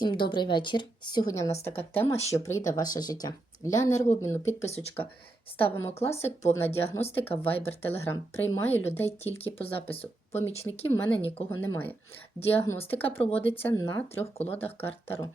Всім добрий вечір. Сьогодні у нас така тема, що прийде ваше життя. Для енергообміну підписочка. Ставимо класик, повна діагностика, Viber, Telegram. Приймаю людей тільки по запису. Помічників в мене нікого немає. Діагностика проводиться на трьох колодах карт Таро.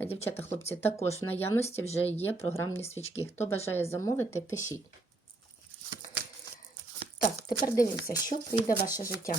Дівчата, хлопці, також в наявності вже є програмні свічки. Хто бажає замовити, пишіть. Так, тепер дивимося, що прийде ваше життя.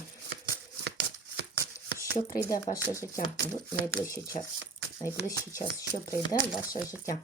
Що прийде в ваше життя в найближчий час? Найближчий час, що прийде в ваше життя?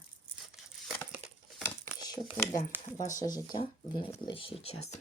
Що прийде в ваше життя в найближчий час?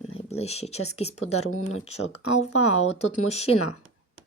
В найближчий час якийсь подаруночок. А вау, тут мужчина.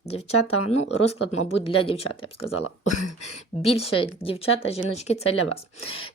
Дівчата, ну, розклад, мабуть, для дівчат, я б сказала. Більше дівчата, жіночки, це для вас.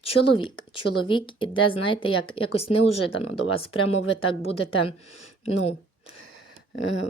Чоловік. Чоловік іде, знаєте, як якось неожиданно до вас. Прямо ви так будете, ну. Е,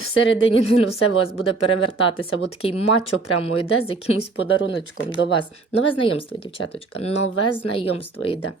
Всередині ну, все у вас буде перевертатися, бо такий мачо прямо йде з якимось подаруночком до вас. Нове знайомство, дівчаточка. Нове знайомство йде.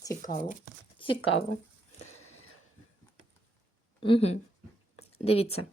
Цікаво. Цікаво. Угу. Дивіться.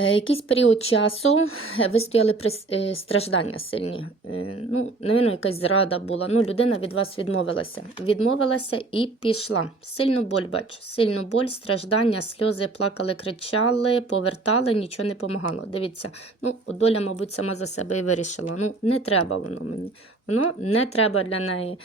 Е, Якийсь період часу ви стояли е, страждання сильні. Е, Ну, навіть, якась зрада була. Ну, людина від вас відмовилася. Відмовилася і пішла. Сильну боль бачу. Сильну боль, страждання, сльози, плакали, кричали, повертали, нічого не допомагало. Дивіться, ну, доля, мабуть, сама за себе і вирішила. Ну, не треба воно мені. Воно не треба для неї.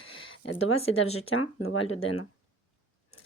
До вас іде в життя нова людина.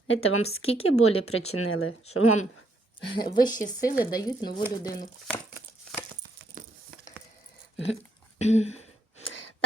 Знаєте, вам скільки болі причинили, що вам вищі сили дають нову людину.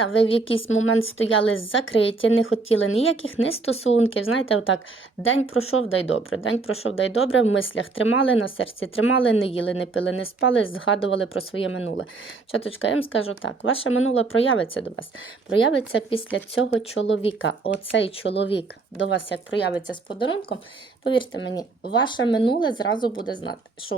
Та, ви в якийсь момент стояли закриті, не хотіли ніяких не стосунків. Знаєте, отак, день пройшов, дай добре, день пройшов, дай добре, в мислях тримали, на серці тримали, не їли, не пили, не спали, згадували про своє минуле. Чаточка, я вам скажу так, ваше минуле проявиться до вас. Проявиться після цього чоловіка. Оцей чоловік до вас як проявиться з подарунком, повірте мені, ваше минуле зразу буде знати, що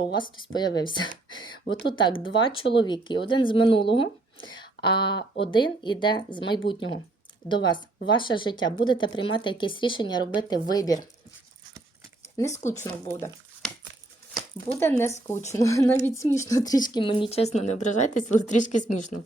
у вас хтось появився. Бо тут так, два чоловіки, один з минулого а один іде з майбутнього до вас. Ваше життя. Будете приймати якесь рішення, робити вибір. Не скучно буде. Буде не скучно. Навіть смішно трішки, мені чесно, не ображайтесь, але трішки смішно.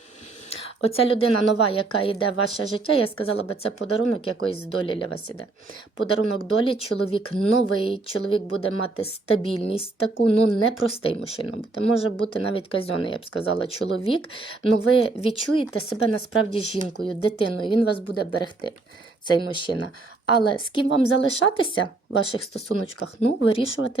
Оця людина нова, яка йде в ваше життя, я сказала би, це подарунок якоїсь долі для вас іде. Подарунок долі, чоловік новий, чоловік буде мати стабільність, таку, ну, непростий мужчина буде. Може бути навіть казьоний, я б сказала, чоловік. Ну, ви відчуєте себе насправді жінкою, дитиною, він вас буде берегти, цей мужчина. Але з ким вам залишатися в ваших стосуночках, ну, вирішувати.